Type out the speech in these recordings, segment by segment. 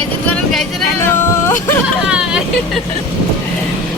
গাইজের করেন গাইজের। হ্যালো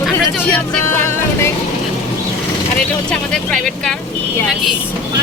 আমরা চলে যাচ্ছি আর এটা হচ্ছে আমাদের প্রাইভেট কার নাকি?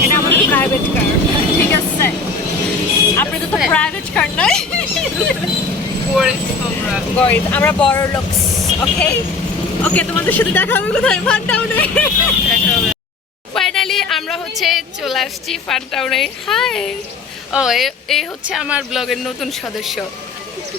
এটা আমাদের প্রাইভেট কার ঠিক আছে। আপনাদের তো প্রাইভেট কার নয়। গরিব আমরা। বড় লোক। ওকে ওকে তোমাদের সাথে দেখা হবে কোথায়? ফান টাউনে ফাইনালি আমরা হচ্ছে চলে আসছি ফান টাউনে হাই ও এ- হচ্ছে আমার ব্লগের নতুন সদস্য।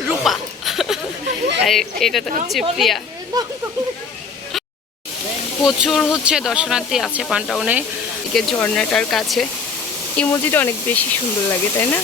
রূপা। আর এটা তো হচ্ছে প্রিয়া। প্রচুর হচ্ছে দর্শনার্থী আছে পান টাউনে এদিকে ঝর্ণাটার কাছে। ইমোজিটা অনেক বেশি সুন্দর লাগে, তাই না?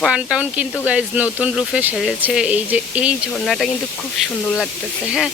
ফান টাউন কিন্তু গাইজ নতুন রূপে সেজেছে। এই যে, এই ঝর্ণাটা কিন্তু খুব সুন্দর লাগতেছে হ্যাঁ?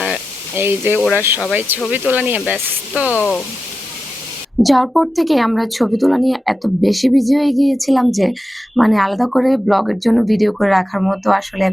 আর এই যে ওরা সবাই ছবি তোলা নিয়ে ব্যস্ত। যাওয়ার পর থেকে আমরা ছবি তোলা নিয়ে এত বেশি বিজি হয়ে গিয়েছিলাম যে মানে আলাদা করে ব্লগের জন্য ভিডিও করে রাখার মতো আসলে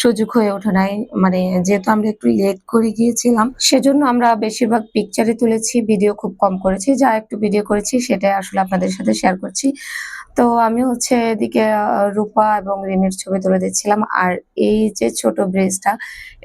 সুযোগ হয়ে ওঠে নাই। মানে যেহেতু আমরা একটু লেট করে গিয়েছিলাম, সেজন্য আমরা বেশিরভাগ পিকচারে তুলেছি ভিডিও খুব কম করেছি। যা একটু ভিডিও করেছি সেটা আসলে আপনাদের সাথে শেয়ার করছি। তো আমি হচ্ছে এদিকে রূপা এবং রিমির ছবি তুলে দিচ্ছিলাম। আর এই যে ছোট ব্রিজটা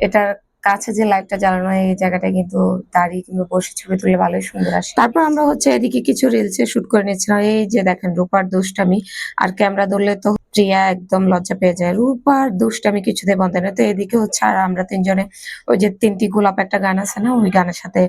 এটার কাছে যে লাইটটা জ্বালানো এই জায়গাটা কিন্তু দাঁড়িয়ে কিংবা বসে ছবি তুলে ভালোই সুন্দর আসে। তারপর আমরা হচ্ছে এদিকে কিছু রিলসে শুট করে নিচ্ছিলাম এই যে দেখেন রূপার দুষ্টামি। আর ক্যামেরা ধরলে তো প্রিয়া একদম লজ্জা পেয়ে যায়। রূপার দুষ্টামি কিছুতে বন্ধ না তো এদিকে হচ্ছে আর আমরা তিনজনে ওই যে তিনটি গোলাপ একটা গান আছে না ওই গানের সাথে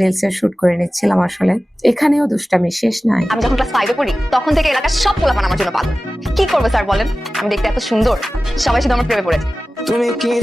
রিলসে শুট করে নিচ্ছিলাম আসলে। এখানেও দুষ্টামি শেষ নাই। আমি যখন ক্লাস ফাইভে পড়ি তখন থেকে এলাকার সব পোলাপান আমার জন্য পাগল কি করব স্যার বলেন? আমি দেখতে এত সুন্দর। সবাই শুধু আমার প্রেমে পড়েছে।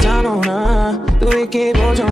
জানো না?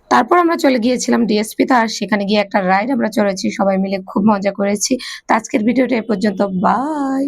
তারপর আমরা চলে গিয়েছিলাম ডিএসপি তে আর সেখানে গিয়ে একটা রাইড আমরা চলেছি সবাই মিলে খুব মজা করেছি। তো আজকের ভিডিওটা এ পর্যন্ত, বাই।